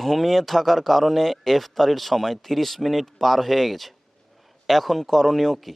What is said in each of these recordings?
ঘুমিয়ে থাকার কারণে ইফতারির সময় 30 মিনিট পার হয়ে গেছে। এখন করণীয় কি?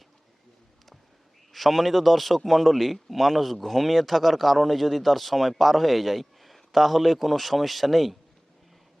সম্মানিত দর্শক মণ্ডলী, মানুষ ঘুমিয়ে থাকার কারণে যদি তার সময় পার হয়ে যায়, তাহলে কোনো সমস্যা নেই।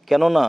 কেননা,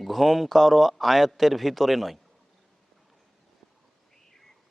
ঘুম কারও আয়ত্তের ভিতরে নয়।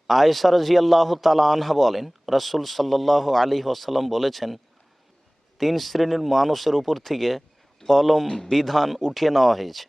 আয়েশা রাজি আল্লাহ তালা আনহা বলেন, রসুল সাল্লাহ আলী আসাল্লাম বলেছেন, তিন শ্রেণির মানুষের উপর থেকে কলম বিধান উঠিয়ে নেওয়া হয়েছে।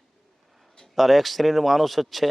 তার এক শ্রেণির মানুষ হচ্ছে,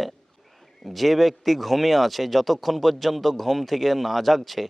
যে ব্যক্তি ঘুমিয়ে আছে, যতক্ষণ পর্যন্ত ঘুম থেকে না জাগছে,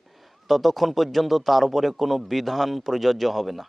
ততক্ষণ পর্যন্ত তার উপরে কোনো বিধান প্রযোজ্য হবে না।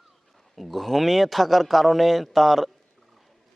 ঘুমিয়ে থাকার কারণে তার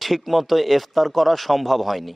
ঠিকমতো ইফতার করা সম্ভব হয়নি।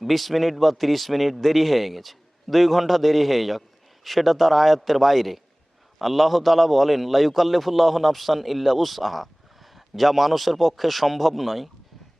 বিশ মিনিট বা তিরিশ মিনিট দেরি হয়ে গেছে। দুই ঘণ্টা দেরি হয়ে যাক, সেটা তার আয়াত্তের বাইরে। আল্লাহ তালা বলেন লাইকাল্লিফুল্লাহ নাফসান ইল্লা উস আহা যা মানুষের পক্ষে সম্ভব নয়,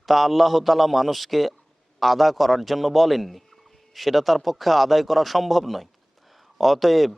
তা আল্লাহ তালা মানুষকে আদা করার জন্য বলেননি। সেটা তার পক্ষে আদায় করা সম্ভব নয়। অতএব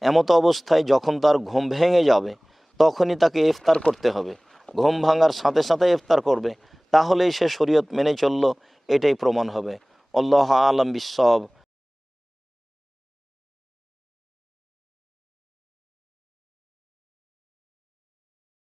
এমত অবস্থায় যখন তার ঘুম ভেঙে যাবে, তখনই তাকে ইফতার করতে হবে। ঘুম ভাঙার সাথে সাথে ইফতার করবে, তাহলেই সে শরীয়ত মেনে চলল, এটাই প্রমাণ হবে। আল্লাহ আলম বিশ্বব